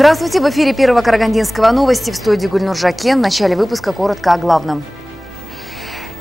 Здравствуйте! В эфире Первого Карагандинского новости в студии Гульнур Жакен. В начале выпуска коротко о главном.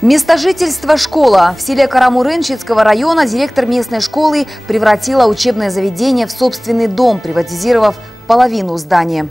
Место жительства – школа. В селе Карамурын Читского района директор местной школы превратила учебное заведение в собственный дом, приватизировав половину здания.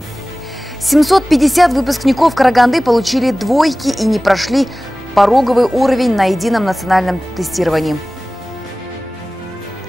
750 выпускников Караганды получили двойки и не прошли пороговый уровень на едином национальном тестировании.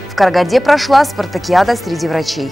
В Караганде прошла спартакиада среди врачей.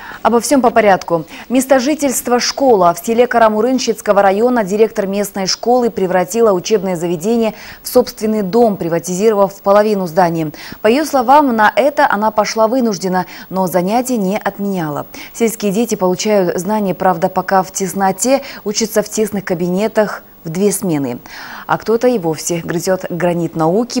Обо всем по порядку. Место жительства – школа. В селе Карамурынщицкого района директор местной школы превратила учебное заведение в собственный дом, приватизировав половину здания. По ее словам, на это она пошла вынуждена, но занятия не отменяла. Сельские дети получают знания, правда, пока в тесноте, учатся в тесных кабинетах в две смены. А кто-то и вовсе грызет гранит науки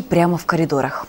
прямо в коридорах.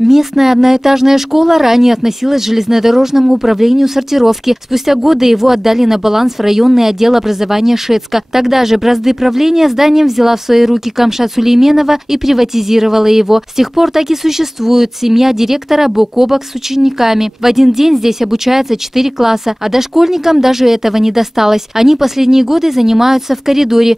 Местная одноэтажная школа ранее относилась к железнодорожному управлению сортировки. Спустя годы его отдали на баланс в районный отдел образования Шецка. Тогда же бразды правления зданием взяла в свои руки Камшат Сулейменова и приватизировала его. С тех пор так и существует семья директора бок о бок с учениками. В один день здесь обучается четыре класса, а дошкольникам даже этого не досталось. Они последние годы занимаются в коридоре,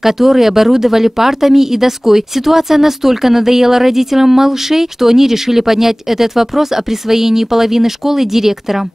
который оборудовали партами и доской. Ситуация настолько надоела родителям малышей, что они решили поднять поднять этот вопрос о присвоении половины школы директором.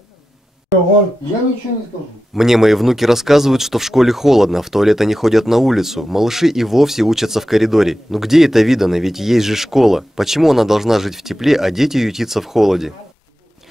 Мне мои внуки рассказывают, что в школе холодно, в туалет они ходят на улицу. Малыши и вовсе учатся в коридоре. Ну где это видано, ведь есть же школа. Почему она должна жить в тепле, а дети ютиться в холоде?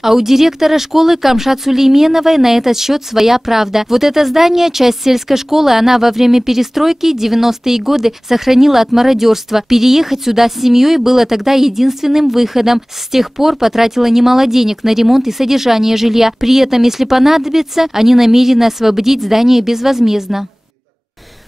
А у директора школы Камшат Сулейменовой на этот счет своя правда. Вот это здание, часть сельской школы, она во время перестройки 90-е годы сохранила от мародерства. Переехать сюда с семьей было тогда единственным выходом. С тех пор потратила немало денег на ремонт и содержание жилья. При этом, если понадобится, они намерены освободить здание безвозмездно.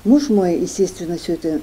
Муж мой, естественно, все это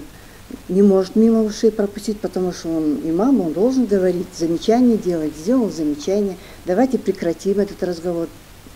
не может мимо ушей пропустить, потому что он и мама, он должен говорить, замечание делать, сделал замечание, давайте прекратим этот разговор.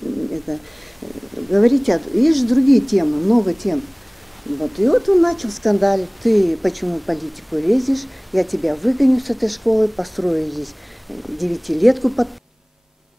Это, э, говорите, есть же другие темы, много тем. Вот, и вот он начал скандалить, ты почему в политику лезешь, я тебя выгоню с этой школы, построю здесь девятилетку под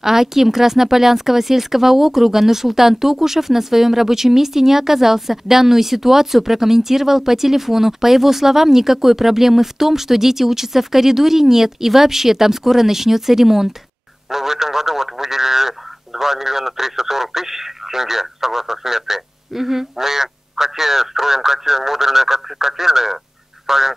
а Аким Краснополянского сельского округа Нурсултан Токушев на своем рабочем месте не оказался. Данную ситуацию прокомментировал по телефону. По его словам, никакой проблемы в том, что дети учатся в коридоре, нет. И вообще, там скоро начнется ремонт. Мы в этом году вот выделили 2 миллиона 340 тысяч тенге, согласно смете. Угу. Мы хотели, строим котель, модульную котельную, ставим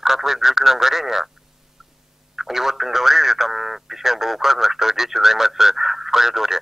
котлы длительного горения. И вот говорили, там письме было указано, что дети занимаются в коридоре.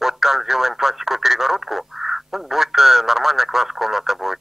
Вот там сделаем пластиковую перегородку, ну, будет э, нормальная класс-комната будет.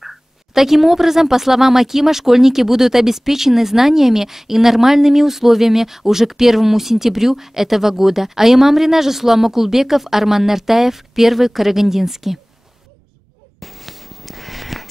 Таким образом, по словам Акима, школьники будут обеспечены знаниями и нормальными условиями уже к 1 сентябрю этого года. А имам Рина Жасулам Макулбеков, Арман Нартаев, Первый Карагандинский.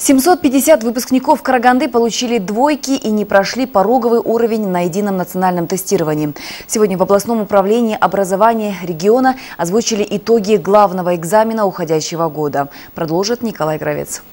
750 выпускников Караганды получили двойки и не прошли пороговый уровень на едином национальном тестировании. Сегодня в областном управлении образования региона озвучили итоги главного экзамена уходящего года. Продолжит Николай Гравец.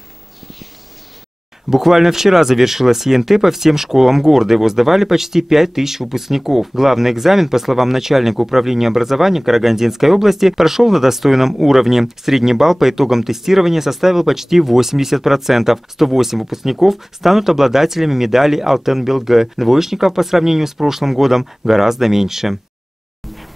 Буквально вчера завершилась ЕНТ по всем школам города. Его сдавали почти 5 тысяч выпускников. Главный экзамен, по словам начальника управления образования Карагандинской области, прошел на достойном уровне. Средний балл по итогам тестирования составил почти 80%. 108 выпускников станут обладателями медали Алтен Белге. Двоечников по сравнению с прошлым годом гораздо меньше.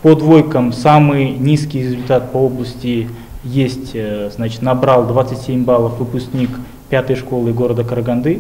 По двойкам самый низкий результат по области есть, э, значит, набрал 27 баллов выпускник пятой школы города Караганды.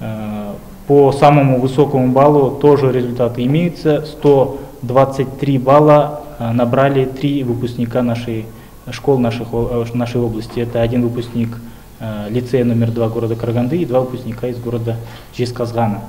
Э, по самому высокому баллу тоже результаты имеются. 123 балла э, набрали три выпускника нашей школ наших, э, нашей области. Это один выпускник лицея номер два города Караганды и два выпускника из города Жесказгана.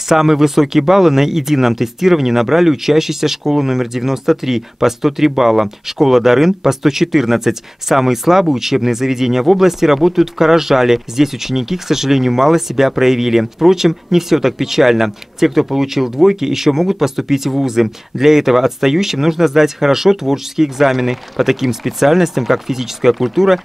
Самые высокие баллы на едином тестировании набрали учащиеся школы номер 93 по 103 балла, школа Дарын по 114. Самые слабые учебные заведения в области работают в Каражале. Здесь ученики, к сожалению, мало себя проявили. Впрочем, не все так печально. Те, кто получил двойки, еще могут поступить в вузы. Для этого отстающим нужно сдать хорошо творческие экзамены по таким специальностям, как физическая культура,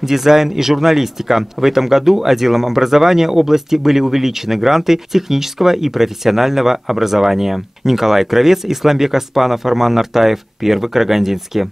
дизайн и журналистика. В этом году отделом образования области были увеличены гранты технического и профессионального профессионального образования. Николай Кровец, Исламбек Аспанов, Арман Нартаев, Первый Карагандинский.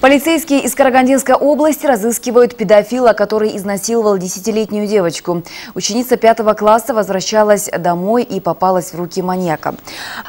Полицейские из Карагандинской области разыскивают педофила, который изнасиловал десятилетнюю девочку. Ученица пятого класса возвращалась домой и попалась в руки маньяка.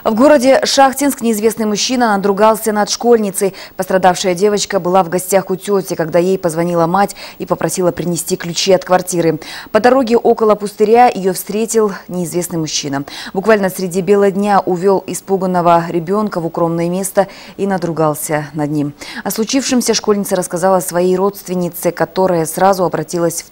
В городе Шахтинск неизвестный мужчина надругался над школьницей. Пострадавшая девочка была в гостях у тети, когда ей позвонила мать и попросила принести ключи от квартиры. По дороге около пустыря ее встретил неизвестный мужчина. Буквально среди бела дня увел испуганного ребенка в укромное место и надругался над ним. О случившемся случившемся школьница рассказала своей родственнице, которая сразу обратилась в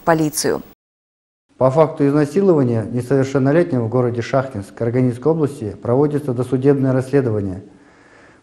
полицию. По факту изнасилования несовершеннолетнего в городе Шахтинск Карганинской области проводится досудебное расследование.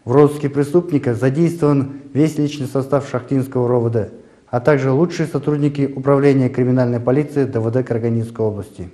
В розыске преступника задействован весь личный состав Шахтинского РОВД, а также лучшие сотрудники Управления криминальной полиции ДВД Карганинской области.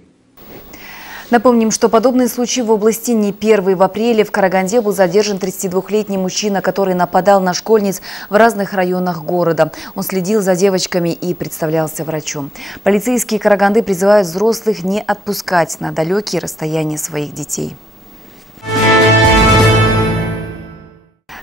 Напомним, что подобные случаи в области не первый. В апреле в Караганде был задержан 32-летний мужчина, который нападал на школьниц в разных районах города. Он следил за девочками и представлялся врачом. Полицейские Караганды призывают взрослых не отпускать на далекие расстояния своих детей.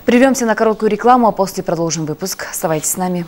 Прервемся на короткую рекламу, а после продолжим выпуск. Оставайтесь с нами.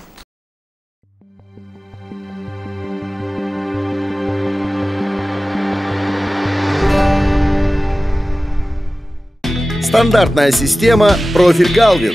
Стандартная система «Профиль Галвин».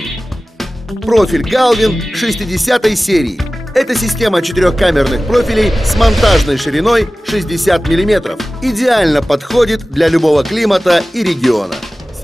Профиль Галвин 60 серии. Это система четырехкамерных профилей с монтажной шириной 60 мм. Идеально подходит для любого климата и региона.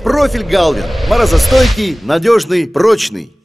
Профиль Галвин. Морозостойкий, надежный, прочный.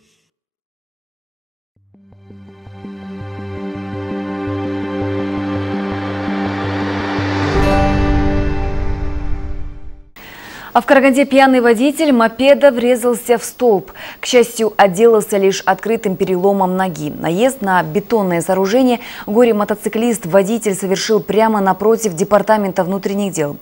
А в Караганде пьяный водитель мопеда врезался в столб. К счастью, отделался лишь открытым переломом ноги. Наезд на бетонное сооружение горе-мотоциклист-водитель совершил прямо напротив Департамента внутренних дел.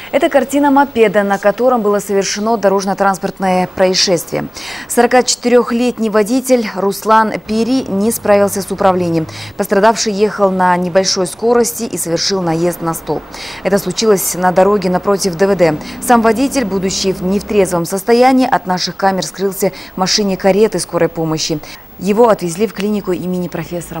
Это картина мопеда, на котором было совершено дорожно-транспортное происшествие. 44-летний водитель Руслан Пири не справился с управлением. Пострадавший ехал на небольшой скорости и совершил наезд на столб. Это случилось на дороге напротив ДВД. Сам водитель Водитель, будучи в нетрезвом состоянии, от наших камер скрылся в машине кареты скорой помощи. Его отвезли в клинику имени профессора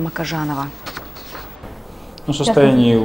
Макажанова. Ну, состояние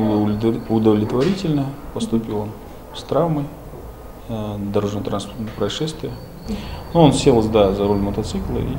удовлетворительное. Поступил он с травмой, э, дорожно-транспортное происшествие. Ну, он сел да, за руль мотоцикла и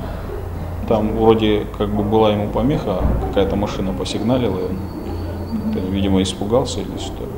там вроде как бы была ему помеха, какая-то машина посигналила, и он, видимо, испугался или что.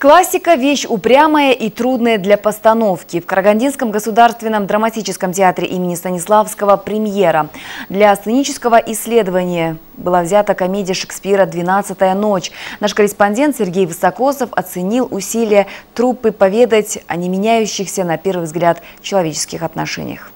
Классика – вещь упрямая и трудная для постановки. В Карагандинском государственном драматическом театре имени Станиславского премьера. Для сценического исследования была взята комедия Шекспира «Двенадцатая ночь». Наш корреспондент Сергей Высокосов оценил усилия труппы поведать о не меняющихся, на первый взгляд, человеческих отношениях.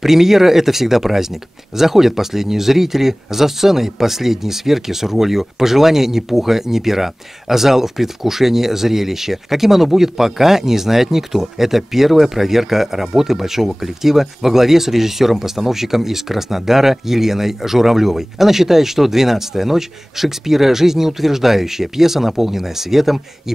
Премьера – это всегда праздник. Заходят последние зрители, за сценой последние сверки с ролью, пожелания ни пуха, ни пера. А зал в предвкушении зрелища. Каким оно будет, пока не знает никто. Это первая проверка работы большого коллектива во главе с режиссером-постановщиком из Краснодара Еленой Журавлевой. Она считает, что «Двенадцатая ночь» Шекспира – жизнеутверждающая пьеса, наполненная светом и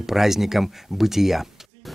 праздником бытия.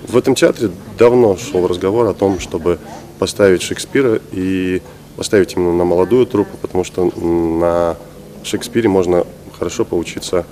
В этом театре давно шел разговор о том, чтобы поставить Шекспира и поставить именно на молодую труппу, потому что на Шекспире можно хорошо поучиться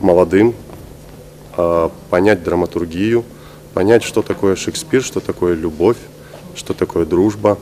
молодым, а, понять драматургию, понять, что такое Шекспир, что такое любовь, что такое дружба.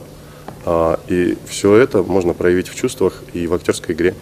А, и все это можно проявить в чувствах и в актерской игре.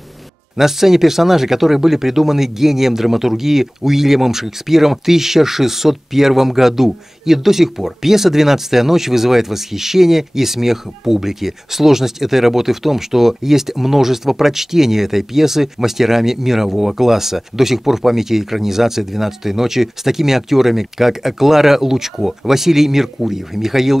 На сцене персонажи, которые были придуманы гением драматургии Уильямом Шекспиром в 1601 году. И до сих пор пьеса «Двенадцатая ночь» вызывает восхищение и смех публики. Сложность этой работы в том, что есть множество прочтений этой пьесы мастерами мирового класса. До сих пор в памяти экранизации «Двенадцатой ночи» с такими актерами, как Клара Лучко, Василий Меркурьев, Михаил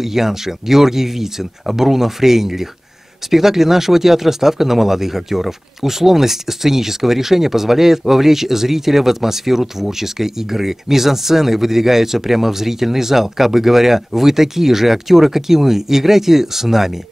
Яншин, Георгий Вицин, Бруно Фрейндлих. В спектакле нашего театра ставка на молодых актеров. Условность сценического решения позволяет вовлечь зрителя в атмосферу творческой игры. Мизансцены выдвигаются прямо в зрительный зал, как бы говоря, вы такие же актеры, как и мы, играйте с нами.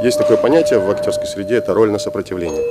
Есть такое понятие в актерской среде, это роль на сопротивление.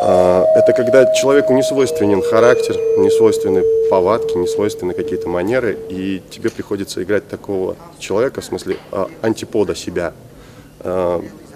А, это когда человеку не свойственен характер, не свойственны повадки, не свойственны какие-то манеры, и тебе приходится играть такого человека, в смысле а, антипода себя.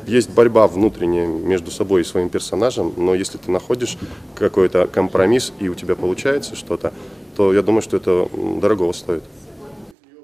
Есть борьба внутренняя между собой и своим персонажем, но если ты находишь какой-то компромисс и у тебя получается что-то, то я думаю, что это дорогого стоит.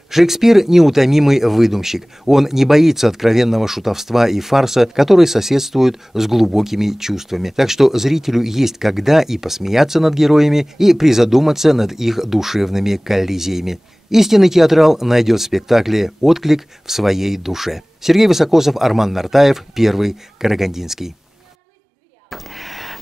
Шекспир – неутомимый выдумщик. Он не боится откровенного шутовства и фарса, которые соседствуют с глубокими чувствами. Так что зрителю есть когда и посмеяться над героями, и призадуматься над их душевными коллизиями. Истинный театрал найдет в спектакле отклик в своей душе. Сергей Высокосов, Арман Нартаев, Первый Карагандинский.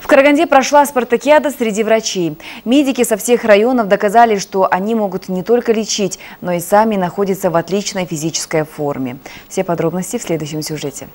В Караганде прошла спартакиада среди врачей. Медики со всех районов доказали, что они могут не только лечить, но и сами находятся в отличной физической форме. Все подробности в следующем сюжете.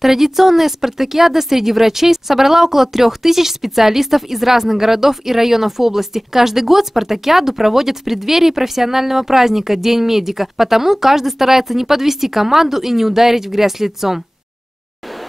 Традиционная спартакиада среди врачей собрала около трех тысяч специалистов из разных городов и районов области. Каждый год спартакиаду проводят в преддверии профессионального праздника – День медика. Потому каждый старается не подвести команду и не ударить в грязь лицом.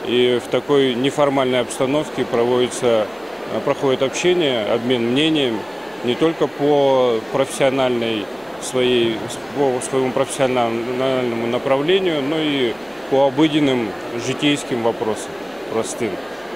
И в такой неформальной обстановке проводится, э, проходит общение, обмен мнением не только по профессиональной своей, по своему профессиональному направлению, но и по обыденным житейским вопросам простым.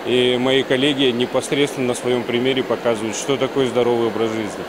И мои коллеги непосредственно на своем примере показывают, что такое здоровый образ жизни.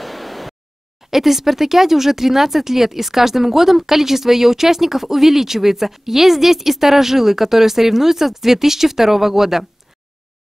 Этой спартакиаде уже 13 лет, и с каждым годом количество ее участников увеличивается. Есть здесь и старожилы, которые соревнуются с 2002 года.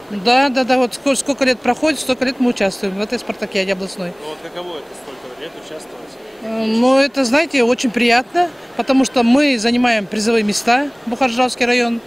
Да, да, да, вот сколько, сколько лет проходит, столько лет мы участвуем в этой спартакиаде областной. Ну вот каково это, столько лет участвовать? Ну, это, знаете, очень приятно, потому что мы занимаем призовые места, Бухаржавский район.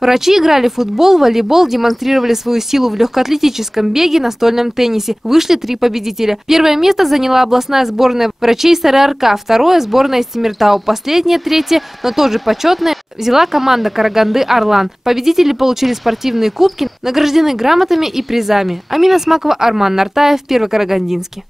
Врачи играли в футбол, волейбол, демонстрировали свою силу в легкоатлетическом беге, настольном теннисе. Вышли три победителя. Первое место заняла областная сборная врачей СРРК, второе – сборная Стимиртау, последнее, третье, но тоже почетное, взяла команда Караганды «Орлан». Победители получили спортивные кубки, награждены грамотами и призами. Амина Смакова, Арман Нартаев, Первый Карагандинский.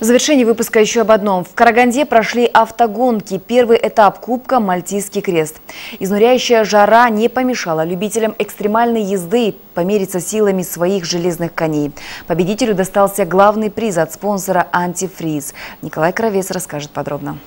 В завершении выпуска еще об одном. В Караганде прошли автогонки. Первый этап Кубка «Мальтийский крест». Изнуряющая жара не помешала любителям экстремальной езды помериться силами своих железных коней. Победителю достался главный приз от спонсора «Антифриз». Николай Кровец расскажет подробно.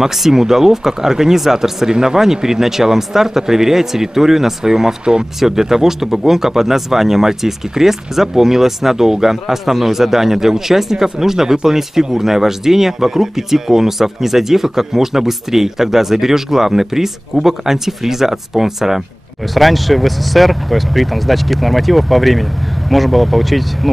Максим Удалов, как организатор соревнований, перед началом старта проверяет территорию на своем авто. Все для того, чтобы гонка под названием «Мальтийский крест» запомнилась надолго. Основное задание для участников – нужно выполнить фигурное вождение вокруг пяти конусов, не задев их как можно быстрее. Тогда заберешь главный приз – кубок антифриза от спонсора. То есть раньше в СССР, то есть при там, сдаче каких-то нормативов по времени, можно было получить ну,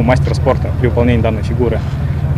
мастера спорта при выполнении данной фигуры.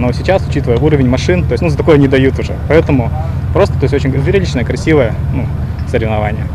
Но сейчас, учитывая уровень машин, то есть, ну, за такое не дают уже. Поэтому просто, то есть, очень зрелищное, красивое ну, соревнование.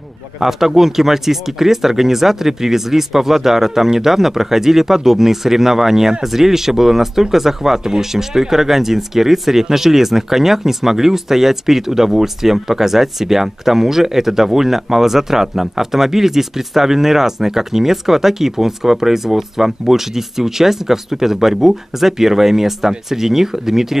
Автогонки «Мальтийский крест» организаторы привезли из Павлодара. Там недавно проходили подобные соревнования. Зрелище было настолько захватывающим, что и карагандинские рыцари на железных конях не смогли устоять перед удовольствием показать себя. К тому же это довольно малозатратно. Автомобили здесь представлены разные, как немецкого, так и японского производства. Больше 10 участников вступят в борьбу за первое место. Среди них Дмитрий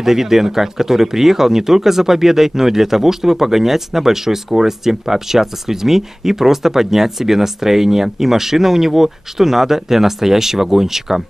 Давиденко, который приехал не только за победой, но и для того, чтобы погонять на большой скорости, пообщаться с людьми и и просто поднять себе настроение. И машина у него, что надо для настоящего гонщика.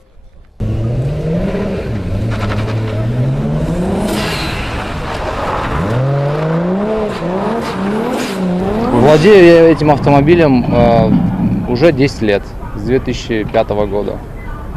Владею я этим автомобилем э, уже 10 лет, с 2005 года.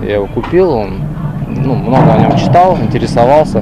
Я его купил, он, ну, много о нем читал, интересовался.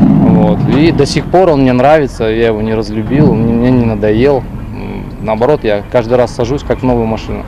Вот. И до сих пор он мне нравится, я его не разлюбил, мне не надоел. Наоборот, я каждый раз сажусь как в новую машину.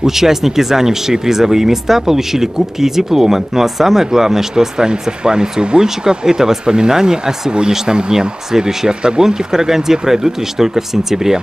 Участники, занявшие призовые места, получили кубки и дипломы. Ну а самое главное, что останется в памяти у гонщиков, это воспоминания о сегодняшнем дне. Следующие автогонки в Караганде пройдут лишь только в сентябре.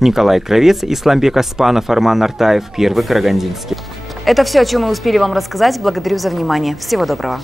Николай Кровец, Исламбек Аспанов, Арман Артаев, Первый Карагандинский. Это все, о чем мы успели вам рассказать. Благодарю за внимание. Всего доброго.